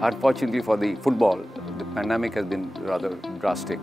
Unfortunately for the football, the pandemic has been rather drastic.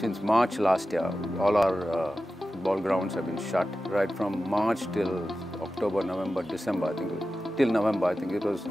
Since March last year, all our uh, football grounds have been shut. Right from March till October, November, December, I think, till November, I think it was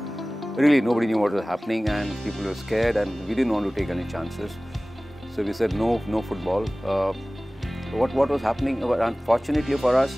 really nobody knew what was happening and people were scared and we didn't want to take any chances. So we said no, no football. Uh, what, what was happening, unfortunately for us,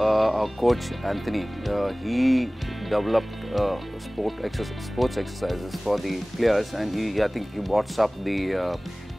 uh, our coach Anthony, uh, he developed uh, sport sports exercises for the players and he, I think he bought up the uh,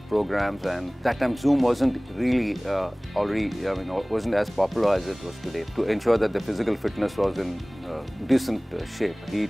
programs and that time Zoom wasn't really uh, already, I mean, wasn't as popular as it was today. To ensure that the physical fitness was in uh, decent shape, he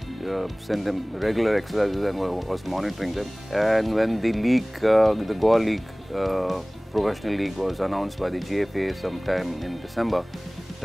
sent them regular exercises and was monitoring them. And when the league, the Goa League, professional league was announced by the GFA sometime in December,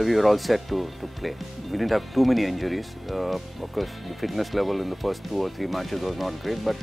we were all set to, to play. We didn't have too many injuries. Uh, of course, the fitness level in the first two or three matches was not great, but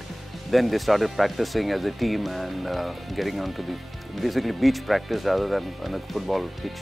then they started practicing as a team and uh, getting onto the basically beach practice rather than on a football pitch.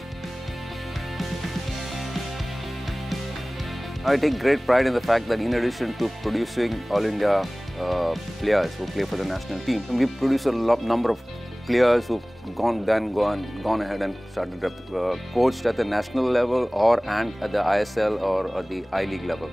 I take great pride in the fact that in addition to producing All India uh, players who play for the national team, we produce a lot, number of players who've gone then gone gone ahead and started uh, coached at the national level or and at the ISL or, or the I League level.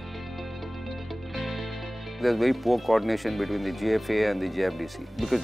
There's very poor coordination between the GFA and the GFDC because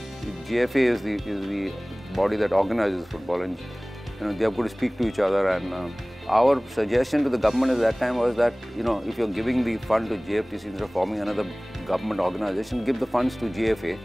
GFA is the is the body that organizes football and you know they have got to speak to each other and uh, our suggestion to the government at that time was that you know if you're giving the fund to GFDC instead of forming another government organization, give the funds to GFA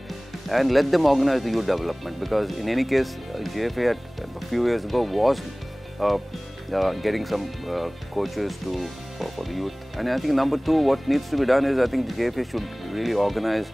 and let them organize the youth development because in any case JFA GFA a few years ago was uh, uh, getting some uh, coaches to for, for, the youth. And I think number two what needs to be done is I think the JFA should really organize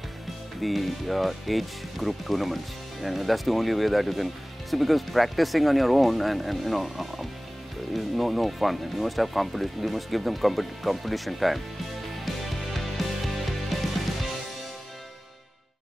the uh, age group tournaments. And that's the only way that you can see because practicing on your own and, and you know uh, is no no fun. You must have competition you must give them competition time